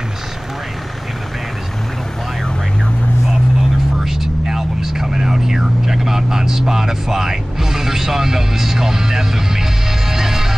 in the spring. Name of the band is Little Liar right here from Buffalo. Their first album's coming out here. Check them out on Spotify. A little song though. This is called Death of Me.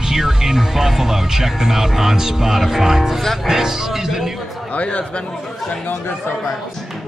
Right here in Buffalo. Check them out on Spotify. This is the new. Oh yeah, it's been, it's been going good so far.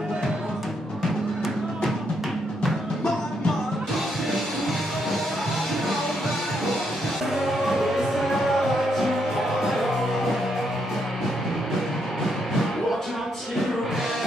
Picking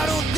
I don't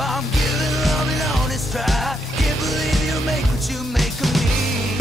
I'm giving love an honest try. Can't believe you make what you make of me.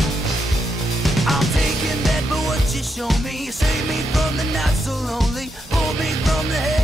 I'm taking that, but what you show me, save me from the not so lonely, pull me from the haze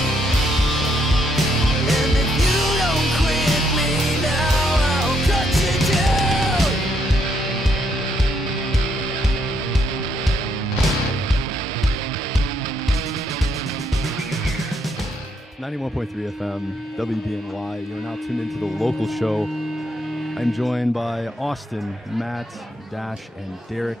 91.3 FM, WBNY. You are now tuned into the local show. I'm joined by Austin, Matt, Dash, and Derek.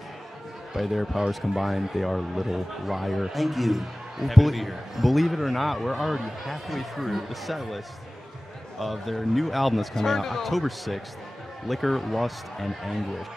By their powers combined, they are Little Liar. Thank you. Well, Happy be here. Believe it or not, we're already halfway through the set list of their new album that's coming out October 6th Liquor, Lust, and Anguish.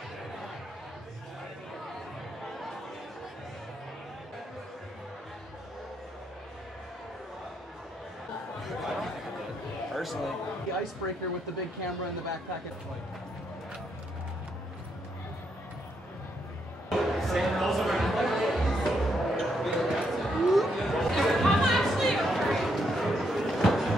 Personally, the icebreaker with the big camera in the backpack.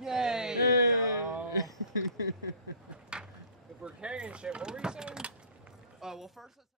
Yay! if we're carrying shit, what were you saying? Uh, well, first.